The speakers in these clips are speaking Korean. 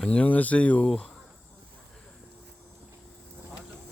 안녕하세요.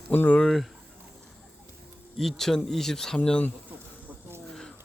오늘 2023년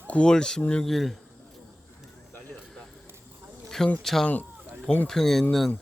9월 16일 평창 봉평에 있는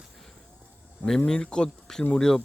메밀꽃 필 무렵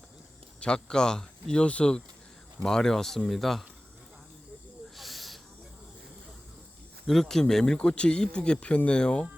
작가 이호석 마을에 왔습니다. 이렇게 메밀꽃이 이쁘게 피었네요.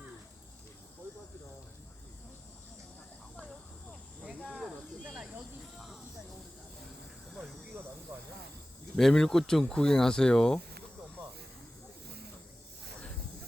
메밀꽃 좀 구경하세요.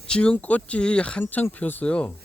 지금 꽃이 한창 피었어요.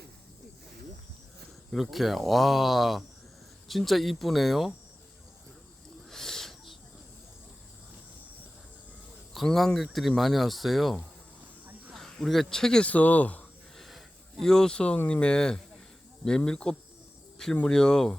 이렇게 와 진짜 이쁘네요. 관광객들이 많이 왔어요. 우리가 책에서 이호성님의 메밀꽃 필 무렵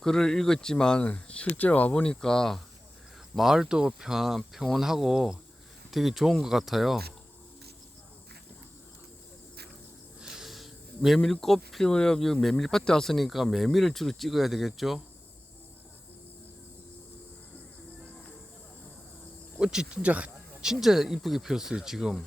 글을 읽었지만 실제 와 보니까 마을도 평, 평온하고 되게 좋은 것 같아요. 메밀꽃 이 메밀밭에 왔으니까 메밀을 주로 찍어야 되겠죠. 꽃이 진짜 진짜 이쁘게 피었어요 지금.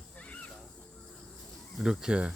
이렇게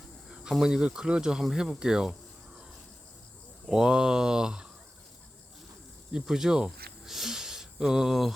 한번 이걸 클로즈 한번 해볼게요. 와 이쁘죠? 어,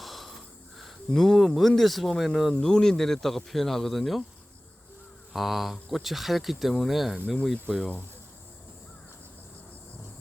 눈, 먼 데서 보면은 눈이 내렸다고 표현하거든요. 아, 꽃이 하얗기 때문에 너무 이뻐요.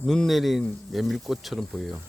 눈 내린 메밀꽃처럼 보여요.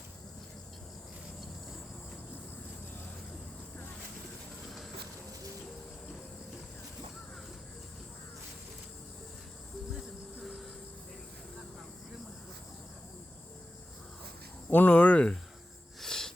오늘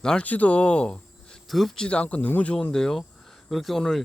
날씨도 덥지도 않고 너무 좋은데요. 이렇게 오늘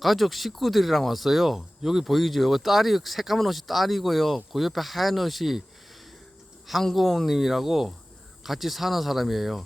가족 식구들이랑 왔어요. 여기 보이죠? 여기 딸이 새까만 옷이 딸이고요. 그 옆에 하얀 옷이 항공님이라고 같이 사는 사람이에요.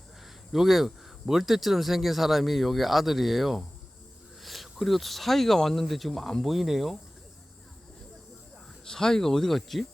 요게 멀대처럼 생긴 사람이 요게 아들이에요. 그리고 또 사이가 왔는데 지금 안 보이네요. 사이가 어디 갔지?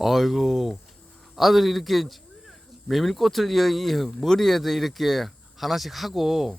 아이고 아들이 이렇게 메밀꽃을 이- 이 머리에도 이렇게 하나씩 하고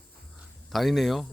다니네요.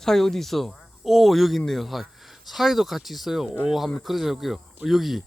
사이 어디 있어? 오 여기 있네요. 사이. 사이도 같이 있어요. 오 한번 그려줘 볼게요. 어, 여기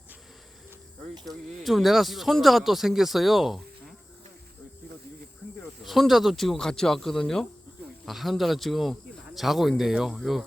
좀 내가 손자가 또 생겼어요. 손자도 지금 같이 왔거든요. 아, 한자가 지금 자고 있네요. 요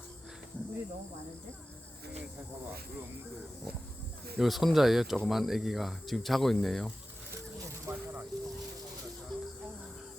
요 손자예요. 조그만 아기가 지금 자고 있네요.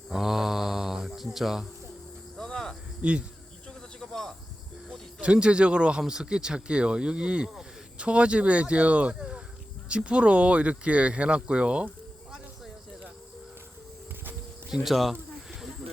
아 진짜 이. 전체적으로 한번 스케치 할게요. 여기 초가집에 저 지프로 이렇게 해놨고요. 진짜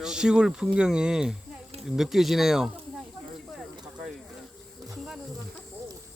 시골 풍경이 느껴지네요.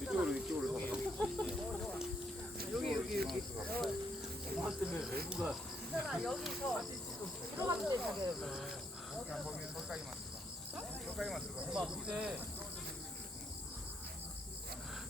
이쪽으로 이쪽으로. 가.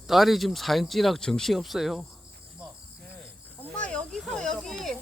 딸이 지금 사진 찌락 정신 없어요. 엄마 여기서 여기.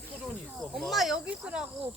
엄마. 여기 있으라고.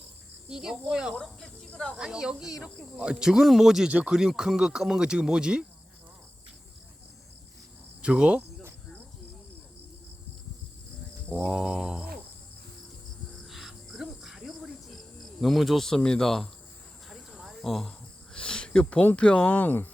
이게 보여 아니 여기 이렇게 보여 아, 저거는 뭐지? 저 그림 큰거 검은 거 지금 뭐지? 저거? 와. 그럼 가려버리지 너무 좋습니다. 어. 이 봉평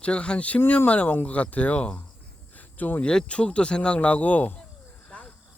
제가 한 10년 만에 온 것 같아요. 좀 옛 추억도 생각나고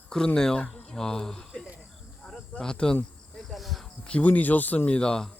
그렇네요. 와. 하여튼 기분이 좋습니다.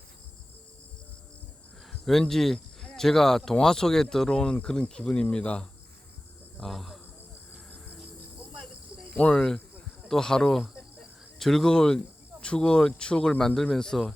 왠지 제가 동화 속에 들어오는 그런 기분입니다. 아. 오늘 또 하루 즐거운 추억, 추억을 만들면서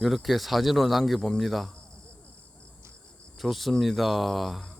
이렇게 사진으로 남겨봅니다. 좋습니다.